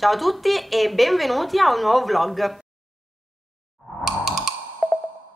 Ciao a tutti e benvenuti a un nuovo vlog.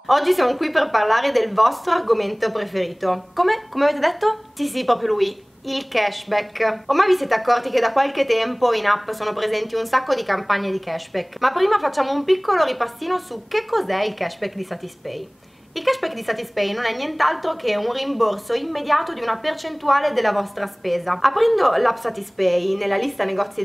Oggi siamo qui per parlare del vostro argomento preferito. Come? Come avete detto? Sì sì, proprio lui, il cashback. Ormai vi siete accorti che da qualche tempo in app sono presenti un sacco di campagne di cashback, ma prima facciamo un piccolo ripassino su che cos'è il cashback di Satispay. Il cashback di Satispay non è nient'altro che un rimborso immediato di una percentuale della vostra spesa. Aprendo l'app Satispay nella lista negozi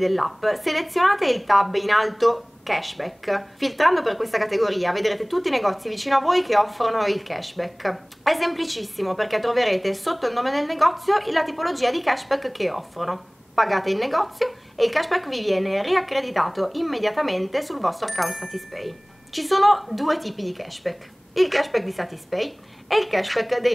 dell'app, selezionate il tab in alto cashback. Filtrando per questa categoria vedrete tutti i negozi vicino a voi che offrono il cashback. È semplicissimo perché troverete sotto il nome del negozio la tipologia di cashback che offrono. Pagate il negozio e il cashback vi viene riaccreditato immediatamente sul vostro account Satispay. Ci sono due tipi di cashback il cashback di Satispay e il cashback dei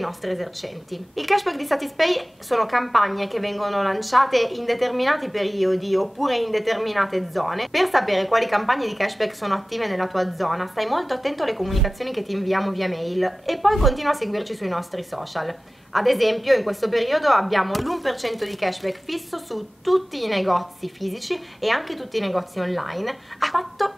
nostri esercenti. Il cashback di Satispay sono campagne che vengono lanciate in determinati periodi oppure in determinate zone. Per sapere quali campagne di cashback sono attive nella tua zona, stai molto attento alle comunicazioni che ti inviamo via mail e poi continua a seguirci sui nostri social. Ad esempio in questo periodo abbiamo l'1% di cashback fisso su tutti i negozi fisici e anche tutti i negozi online a patto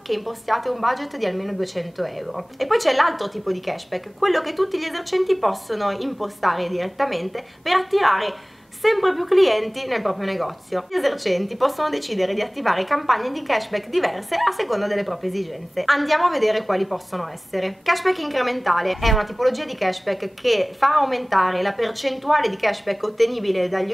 che impostiate un budget di almeno 200 euro. E poi c'è l'altro tipo di cashback, quello che tutti gli esercenti possono impostare direttamente per attirare sempre più clienti nel proprio negozio. Gli esercenti possono decidere di attivare campagne di cashback diverse a seconda delle proprie esigenze. Andiamo a vedere quali possono essere. Cashback incrementale è una tipologia di cashback che fa aumentare la percentuale di cashback ottenibile dagli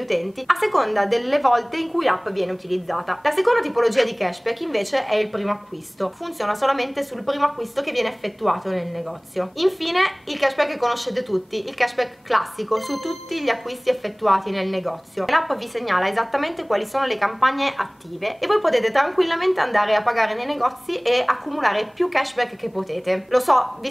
utenti a seconda delle volte in cui l'app viene utilizzata. La seconda tipologia di cashback invece è il primo acquisto. Funziona solamente sul primo acquisto che viene effettuato nel negozio. Infine il cashback che conoscete tutti, il cashback classico su tutti gli acquisti effettuati nel negozio. L'app vi segnala esattamente quali sono le campagne attive e voi potete tranquillamente andare a pagare nei negozi e accumulare più cashback che potete. Lo so, vi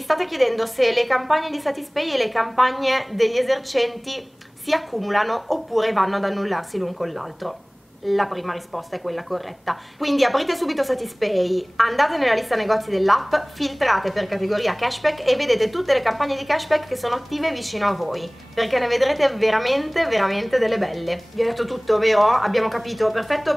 state chiedendo se le campagne di Satispay e le campagne degli esercenti si accumulano oppure vanno ad annullarsi l'un con l'altro la prima risposta è quella corretta. Quindi aprite subito Satispay, andate nella lista negozi dell'app, filtrate per categoria cashback e vedete tutte le campagne di cashback che sono attive vicino a voi, perché ne vedrete veramente, veramente delle belle. Vi ho detto tutto, vero? Abbiamo capito? Perfetto,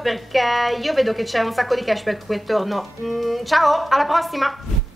perché io vedo che c'è un sacco di cashback qui attorno. Mm, ciao, alla prossima!